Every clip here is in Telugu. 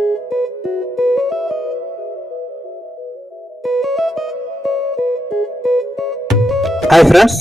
హాయ్ ఫ్రెండ్స్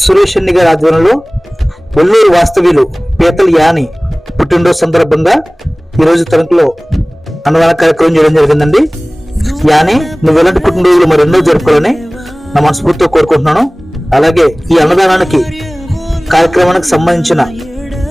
సురేష్ రెడ్డి గారి ఆధ్వర్యంలో ఒల్లూరు వాస్తవ్యులు పీతలు యాని పుట్టినరోజు సందర్భంగా ఈరోజు తణుకులో అన్నదాన కార్యక్రమం చేయడం జరిగిందండి. యాని నువ్వు ఎలాంటి పుట్టినరోజులు మరెన్నో జరుపుకోవాలని నా మనస్ఫూర్తితో కోరుకుంటున్నాను. అలాగే ఈ అన్నదానానికి కార్యక్రమానికి సంబంధించిన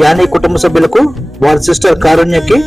యాని కుటుంబ సభ్యులకు వారి సిస్టర్ కారుణ్యకి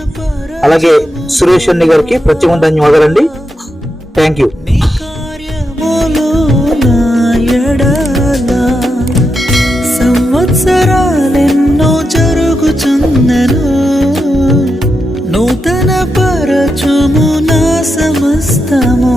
అలాగే సురేష్ అన్ని గారికి ప్రత్యేక ధన్యవాదాలండి. థ్యాంక్ యూ సంవత్సరాలెన్నో జరుగుచున్నను నూతన పరచుము నా సమస్తము.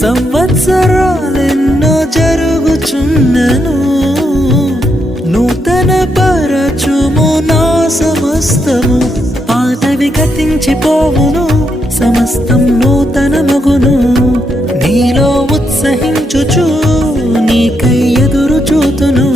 సంవత్సరాలెన్నో జరుగుచున్నను నూతన పరచుము నా సమస్తము. క్షీణించిపోవును సమస్తం నూతన మగును. నీలో ఉత్సహించుచు నీకై ఎదురు చూతును.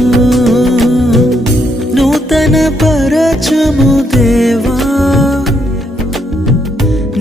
నూతన పరచము దేవా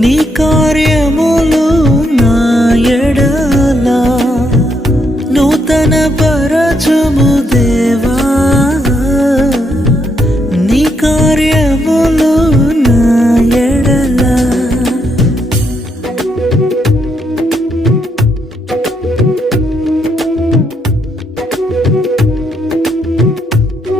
నీ కార్య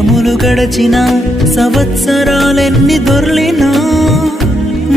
దినములు గడచిన సంవత్సరాలెన్ని దొర్లినా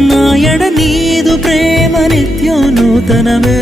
నాయడ నీదు ప్రేమ నిత్యం నూతనమే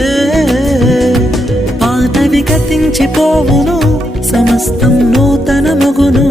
పాతవి కతించిపోవును సమస్తం నూతన మగును.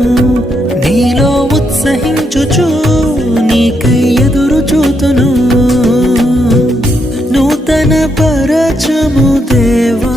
నీలో ఉత్సహించుచు నీకై ఎదురు చూతును. నూతన పరచము దేవా.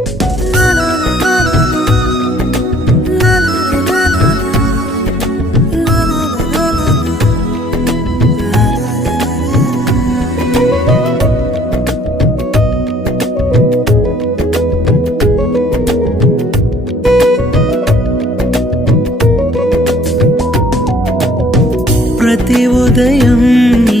ప్రతి ఉదయం నీ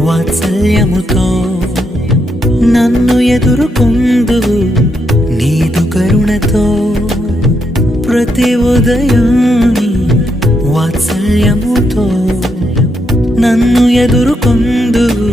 వాత్సల్యముతో నన్ను ఎదుర్కొందువు నీదు కరుణతో. ప్రతి ఉదయం నీ వాత్సల్యముతో నన్ను ఎదుర్కొందువు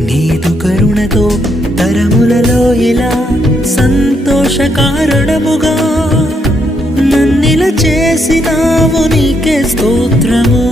నీదు కరుణతో. తరములలో ఇలా సంతోష కారణముగా నన్నిల చేసినావు నీకే స్తోత్రము.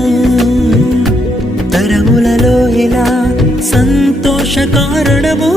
తరములలో సంతోష కారణము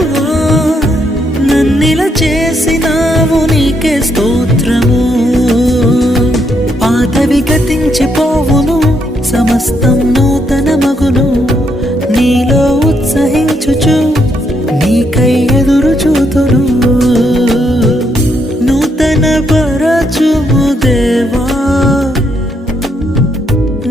నన్నిల చేసినావు నీకే స్తోత్రము. పాతవి గతించిపోవును సమస్తం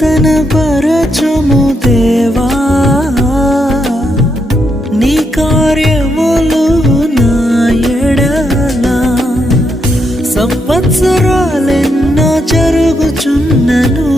నూతన పరచుము దేవా. నీ కార్యములు నా ఎడల. సంవత్సరాలెన్నో జరుగుచున్నను.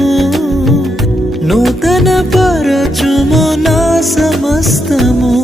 నూతన పరచుము నా సమస్తము.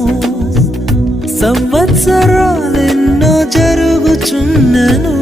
సంవత్సరాలెన్నో జరుగుచున్నను.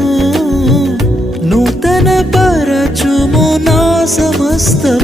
నూతన పరచుము నా సమస్తము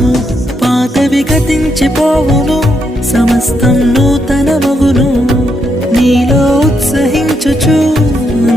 వ్యతించిపోవును సమస్తం నూతన మగును. నీలో ఉత్సహించుచు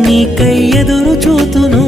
నీకై ఎదురు చూతును